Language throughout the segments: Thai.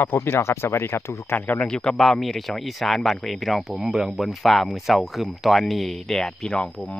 ครับผมพี่น้องครับสวัสดีครับทุกทุกท่านกำลังอยู่กับบ้าวมีในช่องอีสานบ้านของเองพี่น้องผมเบืองบนฟ้ามือเสาขึ้นตอนนี้แดดพี่น้องผม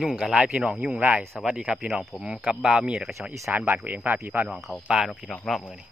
ยุ่งกับร้ายพี่น้องยุ่งไล่สวัสดีครับพี่น้องผมกับบ้าวมีในช่องอีสานบ้านของเองพาพี่พาน้องเขาป้าน้องพี่น้องนอกมือนี่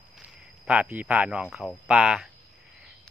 พาพี่พาน้องเขาป้า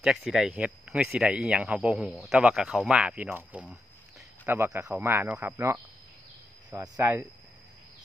แจ็คสีใดเฮ็ดเฮ้ยสีใดอีหยังเขาโบหูต่ว่ากับเขามาพี่น้องผมต่ว่ากับเขามาเนาะครับ เนาะสอดสาย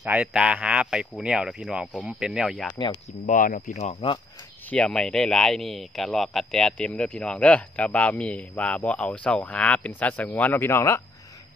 สายตาหาไปคูแนวแล้วพี่น้อง ผมเป็นแนวอยากแนวกินบอเนาะพี่น้องเนาะเชี่ยไม่ได้หลายนี่กระลอกกระแตเต็มเด้อพี่น้องเด้อตาบ่าวมีว่าบ่เอาเศร้าหาเป็นสัตว์สงวนเนาะพี่น้องเนาะ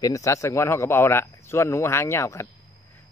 เป็นสัตว์สงวนเขาก็บเอาละส่วนหนูหางเงาวกัด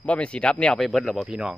บ่เป็นสีดับแนวไปเบิดหรอบ่พี่น้อง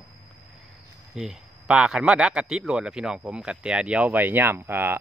นี่ป่าขันมาดักกระติดโหลดแล้วพี่น้องผมกระแตเดียวไว้ย่ามอ่า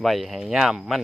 ไว้ให้ย่ามมัน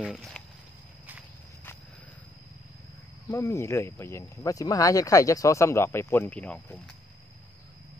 ม่มีเลยบ่เย็นว่าสิมาหาเห็ดไข่จักสองสามดอกไปปนพี่น้องผม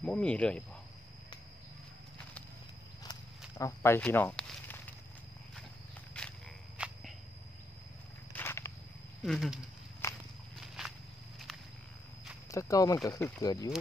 ม่มีเลยบ่เอาไปพี่น้องอืมตะเก้ามันก็คือเกิดอยู่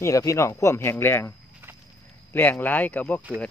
นี่แหละพี่น้องคว่ำแห้งแรง แรงร้ายก็บ่เกิด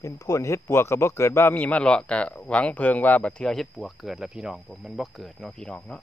เป็นพ่นเฮ็ดปวกกับบ่เกิดบ้ามีมาเลาะกะหวังเพิงว่าบัดเทือเฮ็ดปวกเกิดแล้วพี่น้องผมมันบ่เกิดเนาะพี่น้องเนาะ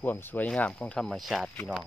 ความสวยงามของธรรมชาติพี่น้อง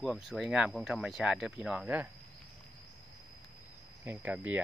ความสวยงามของธรรมชาติเด้อพี่น้องเด้อแมงกระเบีย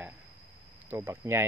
ตัวบักใหญ่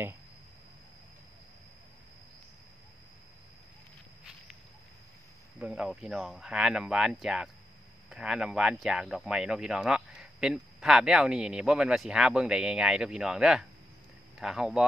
บิ่งเอาพี่น้อง หาน้ำหวานจากหาน้ำหวานจากดอกไม้เนาะพี่น้องเนาะเป็นภาพแนวนี้นี่บ่แมันว่าสิหาเบิ่งได้ง่ายๆเด้อพี่น้องเด้อถ้าเฮาบ่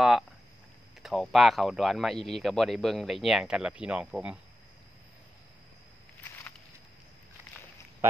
เขาป้าเขาดอนมาอีหลีก็บ่ได้เบิ่งได้แย่งกันละพี่น้องผม ไป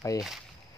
ไป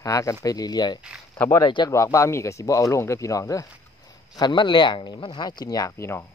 หากันไปเรื่อยๆถ้าบ่ได้จักดอกบ้ามีก็สิบ่เอาลงเด้อพี่น้องเด้อคันมันแรงนี่มันหากินยากพี่น้อง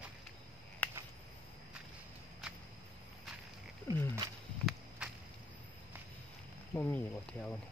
มันมีบ่แถวนี่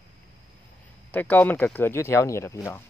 แต่เก่ามันก็เกิดอยู่แถวนี้แหละพี่น้อง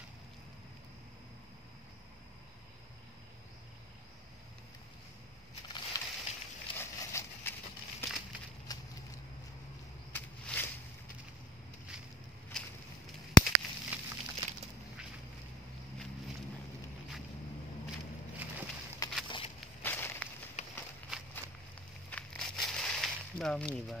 บ้ามีบ้า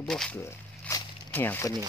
คือบ่เกิดแหงกว่านี้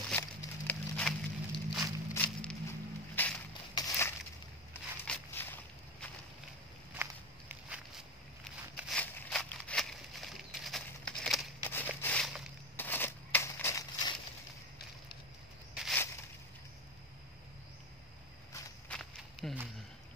อืม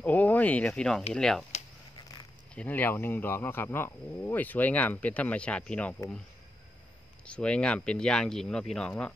โอ้ยเดี๋ยวพี่น้องเห็นแล้ว เห็นแล้วหนึ่งดอกเนาะครับเนาะโอ้ย สวยงามเป็นธรรมชาติพี่น้องผม สวยงามเป็นย่างหญิงเนาะพี่น้องเนาะ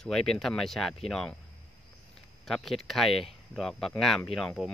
สวยเป็นธรรมชาติพี่น้องกับเค็ดไข่ดอกบักงามพี่น้องผม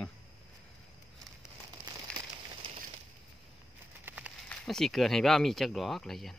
มันสิเกิดให้บ้ามีจักดอกอะไรยัน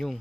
ยุ่ง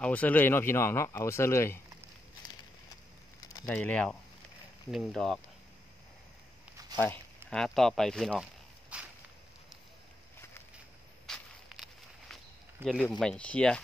เอาซะเลยเนาะพี่น้องเนาะเอาซะเลยได้แล้วหนึ่งดอก ไป หาต่อไปพี่น้อง อย่าลืมไม่เชียร์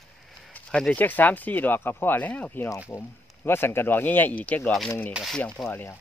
คันได้เช็คสามสี่ดอกก็พอแล้วพี่น้องผม ว่าสันกระดอกใหญ่ๆอีกเช็คดอกหนึ่งนี่ก็เพียงพอแล้ว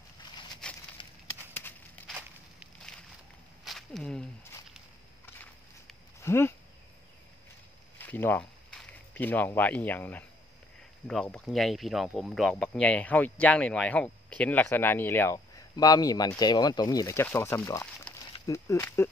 อืมหึพี่น้อง พี่น้องว่าอีหยังนั่นดอกบักใหญ่พี่น้องผมดอกบักใหญ่เฮาย่างหน่อยๆเฮาเห็นลักษณะนี้แล้วบ้ามีมั่นใจว่ามันต้องมีแหละจักสองสามดอกอึอึอึ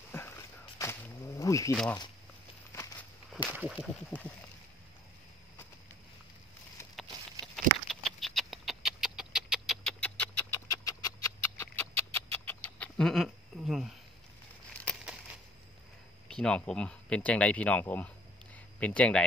โอ้ยพี่น้องอืมอืมอืม พี่น้องผม เป็นแจ้งใดพี่น้องผม เป็นแจ้งใด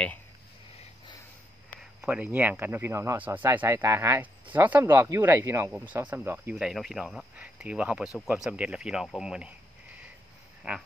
พอได้แย่งกันเนาะพี่น้องเนาะสอดสายสายตาหาสองสามดอกอยู่ได้พี่น้องผมสองสามดอกอยู่ได้เนาะพี่น้องเนาะถือว่าเขาประสบความสำเร็จแล้วพี่น้องผมมือนี้อะ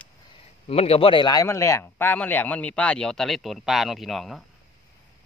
มันก็บ่ได้หลายมันแรงปลามันแรงมันมีปลาเดียวตะเล็ดตวนปลาเนาะพี่น้องเนาะ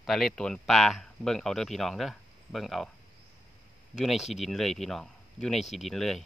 ตะเล็ดตวนปลาเบิ่งเอาเด้อพี่น้องเด้อเบิ่งเอา อยู่ในขี้ดินเลยพี่น้อง อยู่ในขี้ดินเลย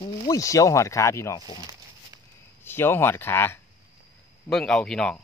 อุ้ยเขียวหอดขาพี่น้องผมเขียวหอดขา เบิ่งเอาพี่น้อง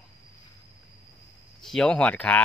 เขียวหอดขา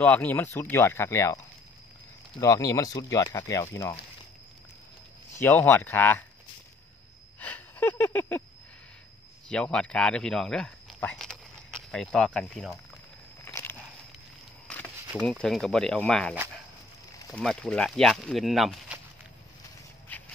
ดอกนี่มันสุดยอดคักแล้ว ดอกนี่มันสุดยอดคักแล้วพี่น้อง ขียวหอดขา เขียวหอดขาเด้อพี่น้องเด้อไป ไปต่อกันพี่น้องถุงถึงกับบ่ได้เอามาละก็มาทุระอยากอื่นน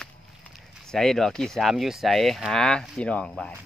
ำใส่ดอกที่สามอยู่ใส่หาพี่น้องบาน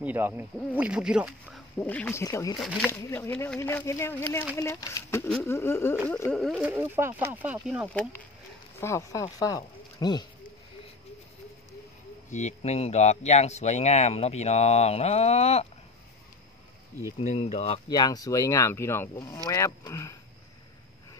มีดอกหนึ่งอุ้ยบุญพี่น้องอุ้ยเห็นแล้วเห็นแล้วเห็นแล้วเห็นแล้วเห็นแล้วเห็นแล้วเห็นแล้วเห็นแล้วเห็นแล้วเออเออเออเออเออเออเออเออฟ้าฟ้าฟ้าพี่น้องผมฟ้าฟ้าฟ้านี่ อีกหนึ่งดอกย่างสวยงามเนาะพี่น้องเนาะอีกหนึ่งดอกย่างสวยงามพี่น้องผมแวบ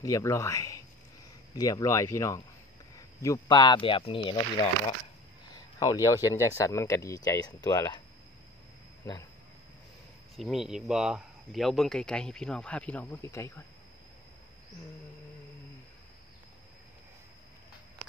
เรียบร้อย เรียบร้อยพี่น้องอยู่ป่าแบบนี้เนาะพี่น้องเนาะเฮาเลี้ยวเห็นจังสันมันก็ดีใจสันตัวละนั่นสิมีอีกบ่เลี้ยวเบิ่งไกลๆให้พี่น้องพาพพี่น้องเบิ่งไกลๆก่อน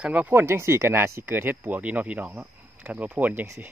คันว่าพ่นจังสี่กนาสิเกิดเฮ็ดปวกดีเนาะพี่น้องเนาะ คันว่าพ่นจังสี่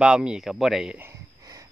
บ้ามีกับบ่ได้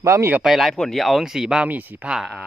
บ้ามีกับไปหลายพ่นที่เอาจังสี่บ้ามีสีผ้าอ่า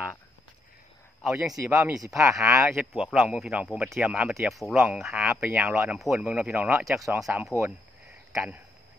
เอาจังสีบ้ามีสิผ้าหาเฮ็ดปวกร่องเบิ่งพี่น้องผมบัดเทียมหมาบัดเทียมฝูกร่องหาไปยางเลาะน้ำพ่นเบิ่งเนาะพี่น้องเนาะจักสองสามโพนกัน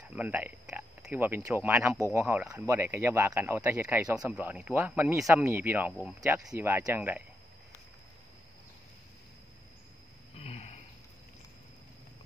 คันมันได้ก็ถือว่าเป็นโชคหมานทำโป่งของเฮาล่ะคันบ่ได้ก็อย่าว่ากันเอาแต่เฮ็ดไข่สองสามดอกนี่ตัวมันมีซ้ำนี่พี่น้องผมจักสิว่าจังได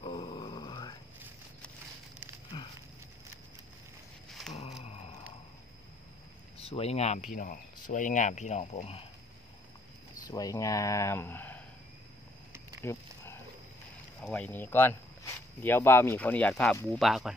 โอ้ยโอ้ สวยงามพี่น้อง สวยงามพี่น้องผม สวยงามปึ๊บเอาไว้นี้ก่อน เดี๋ยวบ่าวมีขออนุญาตภาพบูบาก่อน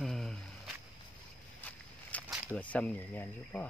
อเปิดซ้ำหนีเงี้ยอยู่ป่ะ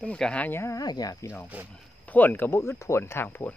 ต้องกะหายากยากพี่น้องผมพ่นกับบ่อึดพ่นทางพ่น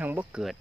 ทางบ่เกิด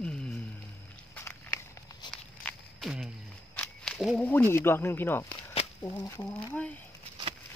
อืม โอ้โหนี่อีกดอกหนึ่งพี่น้อง โอ้ย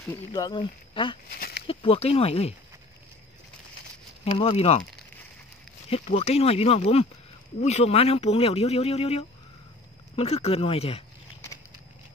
นี่อีกดอกหนึ่งอะเฮ็ดปวกใกล้หน่อยเอ้ยแม่นบ่พี่น้อง เฮ็ดปวกใกล้หน่อยพี่น้องผม อุ้ยส่งมาทำปวงแล้วเดี๋ยวเดี๋ยวเดี๋ยวเดี๋ยวเดี๋ยวมันคือเกิดหน่อยแท้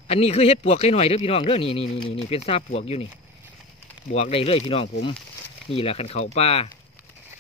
อันนี้คือเฮ็ดปวกใกล้หน่อยเด้อพี่น้องเด้อนี่นี่นี่นี่เป็นซาปวกอยู่นี่ บวกได้เลยพี่น้องผม นี่แหละคันเขาป้า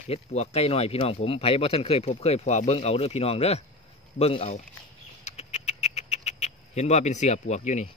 เฮ็ดปวกใกล้หน่อยพี่น้องผมไผบ่ท่านเคยพบเคยพอเบิ่งเอาเด้อพี่น้องเด้อ เบิ่งเอา ห็นว่าเป็นเสือปวกอยู่นี่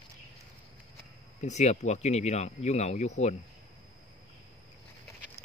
เป็นเสือปวกอยู่นี่พี่น้องอยู่เหงาอยู่โคน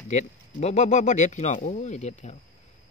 เด็ดบ่บ่บ่บ่เด็ดพี่น้องโอ้ยเด็ดแล้ว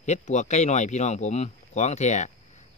เฮ็ดปวกใกล้หน่อยพี่น้องผมของแท้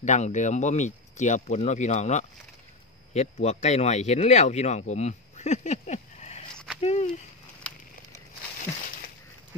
ดังเดิมบ่มีเจือปนเนาะพี่น้องเนาะเฮ็ดปวกใกล้หน่อยเห็นแล้วพี่น้องผม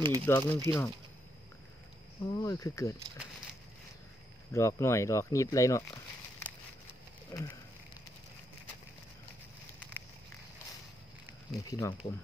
นี่อีกดอกหนึ่งพี่น้อง โอ้ย คือเกิด ดอกหน่อย ดอกนิดไรเนาะ นี่พี่น้องผม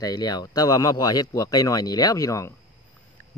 ได้แล้วแต่ว่ามาพอเฮ็ดปวกไก่น้อยนี่แล้วพี่น้อง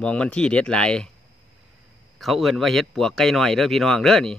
มองมันที่เด็ดหลายเขาเอื่นว่าเฮ็ดปวกไก่น้อยเด้อพี่น้องเด้อนี่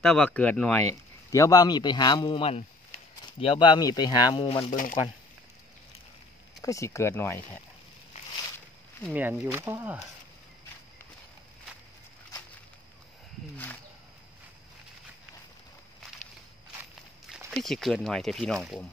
แต่ว่าเกิดหน่อย เดี๋ยวบ้าวมีไปหาหมูมัน เดี๋ยวบ้าวมีไปหาหมูมันเบิ่งก่อนก็สิเกิดหน่อยแท้เมียนอยู่ว่าก็สิเกิดหน่อยแต่พี่น้องผม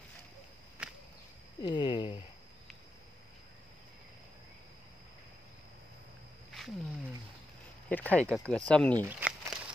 เอเฮ็ดไข่ก็เกิดซ้ำนี่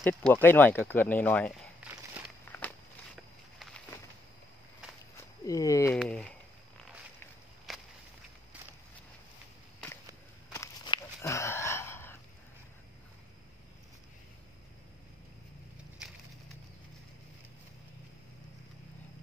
เฮ็ดปวกใกล้หน่อยก็เกิดในน้อยๆเอ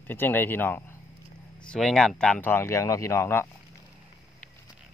เป็นจังไดพี่น้อง สวยงามตามทองเรืองเนาะพี่น้องเนาะ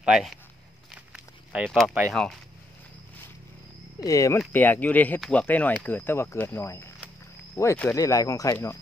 ไป ไปต่อไปเฮาเอ๊มันแปลกอยู่เด้เฮ็ดปวกได้หน่อยเกิด แต่ว่าเกิดหน่อยโอ้ยเกิดหลายๆของใครเนาะ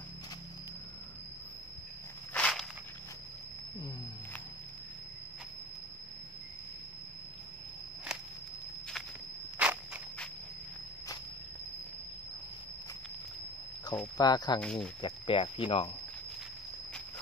เขาป้าข้างนี้แปลกๆพี่น้อง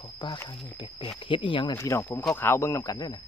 เขาป้าข้างนี้แปลกๆเฮ็ดอีหยังนั่นพี่น้องผมขาวๆเบิ่งนำกันเด้อน่ะ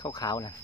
ขาวๆนั่น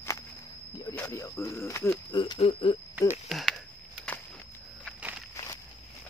เดี๋ยวเดี๋ยวเดี๋ยวเออเออเออเออเออเ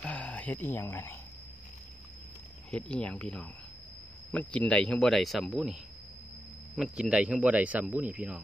ออเฮ็ดอีหยังล่ะนี่เฮ็ดอีหยังพี่น้อง มันกินใดข้างบ่ใดซ้ำบุนี่ มันกินใดข้างบ่ใดซ้ำบุนี่พี่น้อง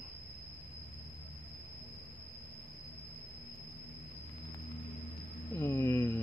อื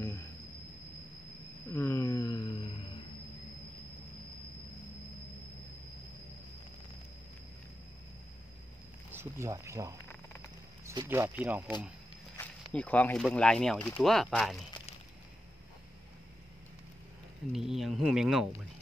มอืม สุดยอดพี่น้อง สุดยอดพี่น้องผม มีของให้เบิ่งลายแนวอยู่ตัวป่านี่อันนี้ยังหูแมงเงาบ่นี่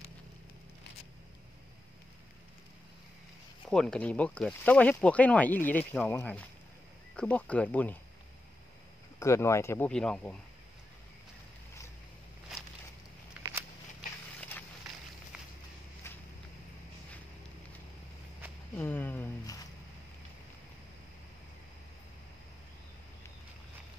พ่นกันนี่บ่เกิด แต่ว่าเฮ็ดปวกไข่หน่อยอีหลีได้พี่น้องบางหันคือบ่เกิดบุนี่ เกิดหน่อยแถวบุพี่น้องผม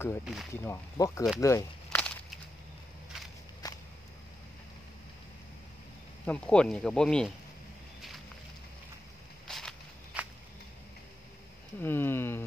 เกิดอีกพี่น้องบ่เกิดเลยน้ำข้นนี่ก็บ่มี อืม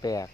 แปลก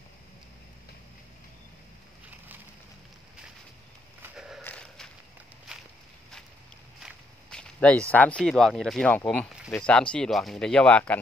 ได้สามสี่ดอกนี่แหละพี่น้องผม ได้สามสี่ดอกนี่ได้อยาว่ากัน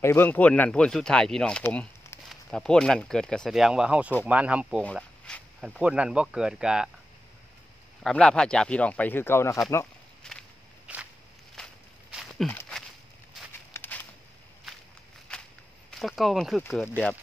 ไปเบื้องพ่นนั่นพ่นสุดท้ายพี่น้องผม ถ้าพ่นนั่นเกิดก็แสดงว่าเฮาโศกมานทำโป่งละคันพ่นนั่นบ่เกิดกะอำลาพระจาพี่น้องไปคือเก่านะครับเนาะถ้าเก่ามันคือเกิดแบบ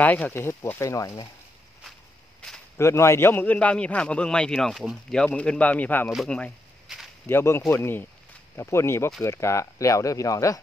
ร้ายค่ะแค่เฮ็ดปวกไปหน่อยไหมเกิดหน่อยเดี๋ยวมืออื่นบ้ามีผ้ามาเบิ้งไม้พี่น้องผมเดี๋ยวมืออื่นบ้ามีผ้ามาเบิ้งไม้เดี๋ยวเบิ้งพ่นนี่แต่พ่นนี่บ่เกิดกะแล้วเด้อพี่น้องเด้อ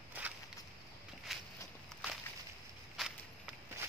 อืม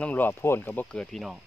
น้ำรอบโพ่นกับบ่เกิดพี่น้อง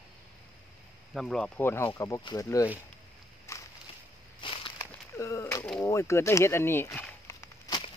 น้ำรอบโพ่นเฮากับบ่เกิดเลย เออโอ้ย เกิดได้เฮ็ดอันนี้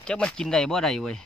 จักมันกินได้บ่ได้เว้ย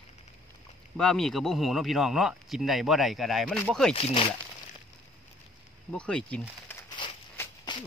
บ้ามีกับบ่หูเนาะพี่น้องเนาะ กินได้บ่ได้ก็ได้ มันบ่เคยกินนี่แหละบ่เคยกินอ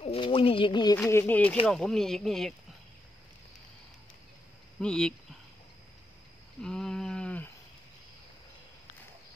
โอ้ยนี่อีกนี่อีกนี่อีกนี่อีกพี่น้องผมนี่อีกนี่อีกนี่อีก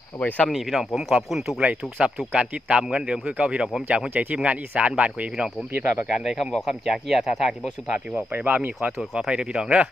เอาไว้ซ้ำนี่พี่น้องผมขอบคุณทุกไลทุกซับทุกการติดตามเหมือนเดิมคือเก้าพี่น้องผมจากหัวใจทีมงานอีสานบ้านข่อยพี่น้องผมผิดพลาดประการใดคำบอกคำจากียาท่าทางที่บ่สุภาพที่บอกไปบ้ามีขอโทษขออภัยเด้อพี่น้องเด้อ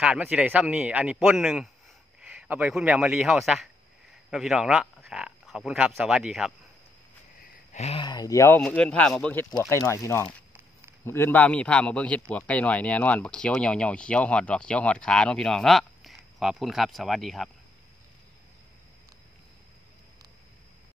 ขาดมันสิได้ซ้ำนี่อันนี้ป้นหนึ่งเอาไปคุณแมวมารีเฮาซะเนาะพี่น้องเนาะค่ะขอบคุณครับสวัสดีครับ เดี๋ยวมือเอื้อนผ้ามาเบิ้งเห็ดปวกใกล้หน่อยพี่น้องมือเอื้อนบ้ามีผ้ามาเบิ้งเห็ดปวกใกล้หน่อยแน่นอนบักเขียวเหี่ยวเหี่ยวเขียวหอดดอกเขียวหอดขาเนาะพี่น้องเนาะ ขอบคุณครับ สวัสดีครับ